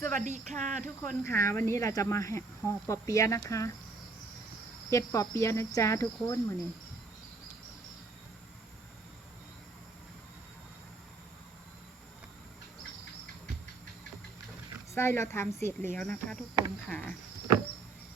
สวัสดีค่ะทุกคนค่ะ วันนี้เราจะมาห่อปอเปียะนะคะเฮ็ดปอเปียะนะจ๊ะทุกคนมือนี้ไส้เราทำเสร็จแล้วนะคะ ทุกคนค่ะ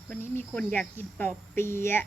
วันนี้มีคนอยากกินปอเปียะ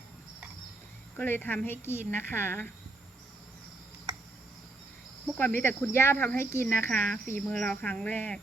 ก็เลยทำให้กินนะคะ เมื่อก่อนมีแต่คุณย่าทำให้กินนะคะ ฝีมือเราครั้งแรก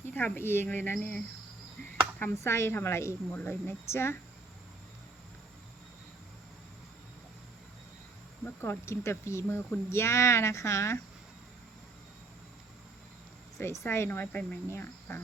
ที่ทำเองเลยนะเนี่ยทำไส้ทำอะไรเองหมดเลยนะจ๊ะ เมื่อก่อนกินแต่ฝีมือคุณย่านะคะ ใส่ไส้น้อยไปไหมเนี่ยปลา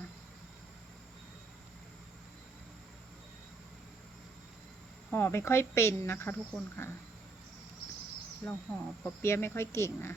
ห่อไม่ค่อยเป็นนะคะทุกคนค่ะ เราห่อปอเปี๊ยะไม่ค่อยเก่งนะ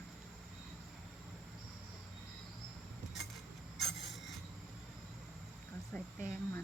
ใส่แป้งมา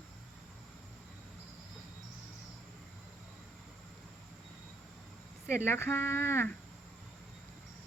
เสร็จแล้วค่ะ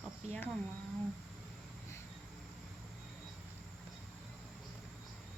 ปอเปี๊ยะของเรา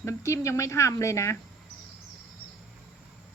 น้ำจิ้มยังไม่ทำเลยนะ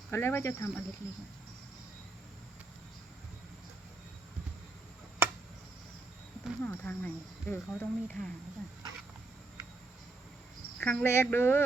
ตอนแรกว่าจะทำอันเล็กๆอะต้องห่อทางไหน เออเขาต้องมีทางหรือเปล่าครั้งแรกเด้อ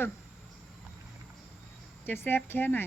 จะแซ่บแค่ไหน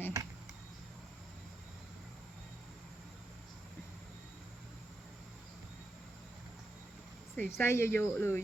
ใส่ไส้เยอะๆเลย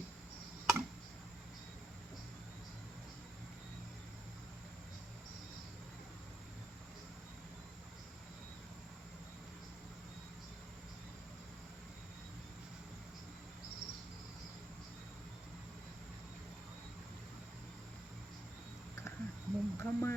มุมเข้ามา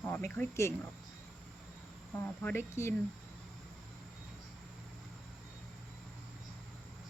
หอไม่ค่อยเก่งหรอกหอพอได้กิน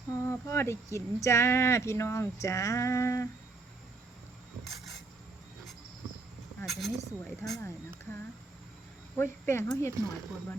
หอพ่อได้กินจ้า พี่น้องจ้า อาจจะไม่สวยเท่าไหร่นะคะโอ้ยแป้งเขาเห็ดหน่อยปวดวัน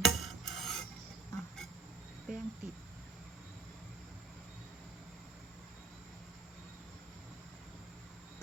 อะแป้งติด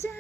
จ้า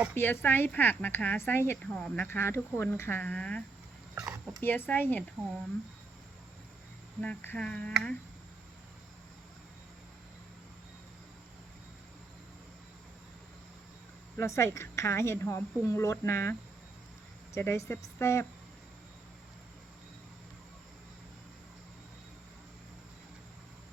ปอเปียะไส้ผักนะคะ ไส้เห็ดหอมนะคะ ทุกคนค่ะปอเปียะไส้เห็ดหอมนะคะ เราใส่ขาเห็ดหอมปรุงรสนะ จะได้แซ่บๆ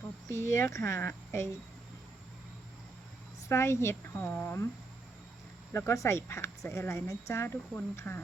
ปอเปียะค่ะไอ ส้เห็ดหอม แล้วก็ใส่ผักใส่อะไรนะจ้าทุกคนค่ะ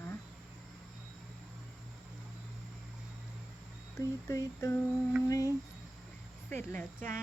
ตุยตุยตุยเสร็จแล้วจ้า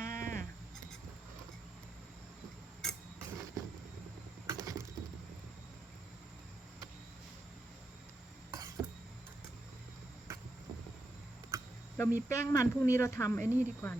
เรามีแป้งมันพรุ่งนี้เราทำไอ้นี่ดีกว่า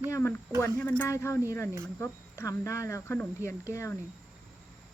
เนี่ยมันกวนให้มันได้เท่านี้แล้วนี่มันก็ ทำได้แล้วขนมเทียนแก้วนี่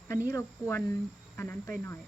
อันนี้เรากวนอันนั้นไปหน่อย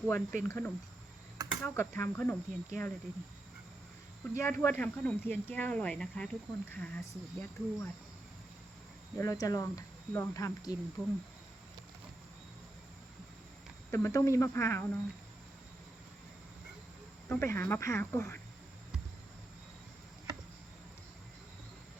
กวนเป็นขนมเท่ากับทำขนมเทียนแก้วเลยดิคุณย่าทวดทำขนมเทียนแก้วอร่อยนะคะ ทุกคนค่ะสูตรย่าทวด เดี๋ยวเราจะลองลองทำกินพุ่งแต่มันต้องมีมะพร้าวเนาะต้องไปหามะพร้าวก่อน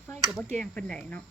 ไส้กับว่าแกงเป็นไหนเนาะ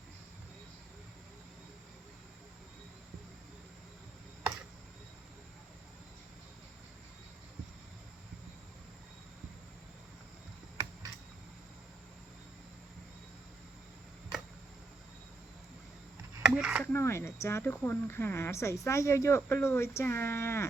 มืดสักหน่อยนะจ้าทุกคนค่ะ ใส่ไส้เยอะๆไปเลยจ้า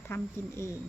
ทำกินเอง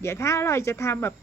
เดี๋ยวถ้าอร่อยจะทำแบบ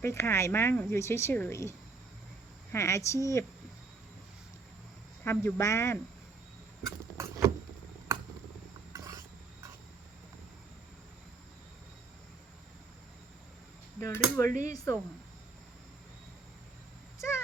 ไปขายมั่งอยู่เฉยๆ หาอาชีพทำอยู่บ้านเดลิเวอรี่ส่ง จ้า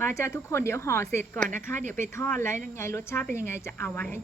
มาจ้าทุกคนเดี๋ยวห่อเสร็จก่อนนะคะ เดี๋ยวไปทอดแล้วยังไงรสชาติเป็นยังไงจะเอาไว้ให้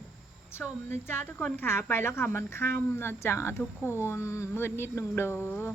ชมนะจ้าทุกคนค่ะไปแล้วค่ะมันค่ำนะจ้าทุกคนมืดนิดนึงเด้อ